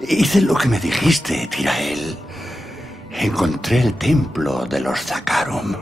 Hice lo que me dijiste, Tirael. Encontré el templo de los Zakarum.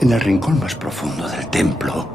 En el rincón más profundo del templo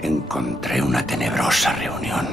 encontré una tenebrosa reunión.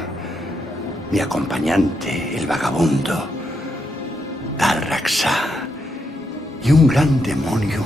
Mi acompañante, el vagabundo, Dalraxa, y un gran demonio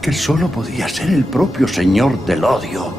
que solo podía ser el propio señor del odio,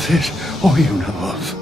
Entonces oí una voz,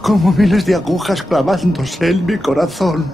como miles de agujas clavándose en mi corazón.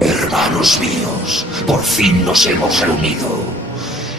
Hermanos míos, por fin nos hemos reunido.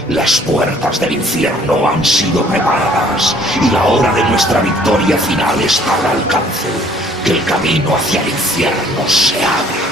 Las puertas del infierno han sido preparadas y la hora de nuestra victoria final está al alcance. Que el camino hacia el infierno se abra.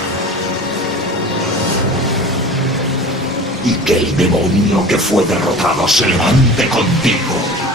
Y que el demonio que fue derrotado se levante contigo.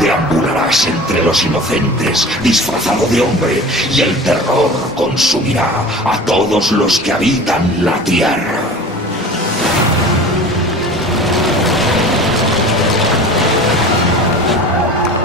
Deambularás entre los inocentes, disfrazado de hombre, y el terror consumirá a todos los que habitan la tierra.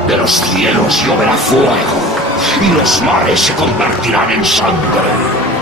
De los cielos lloverá fuego, y los mares se convertirán en sangre.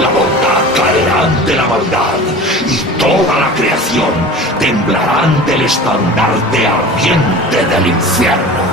La bondad caerá ante la maldad y toda la creación temblará ante el estandarte ardiente del infierno.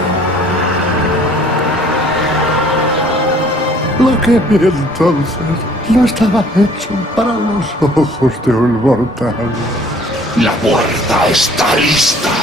Lo que vi entonces no estaba hecho para los ojos de un mortal. La puerta está lista.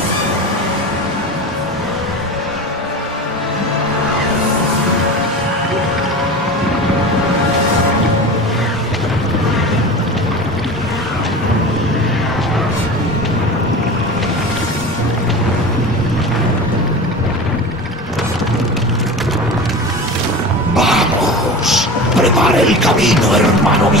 el camino, hermano mío.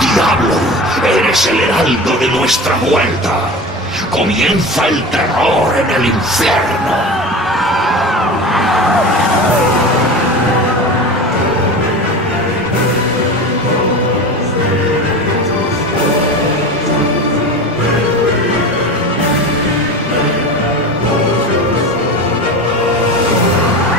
Diablo, eres el heraldo de nuestra vuelta. Comienza el terror en el infierno.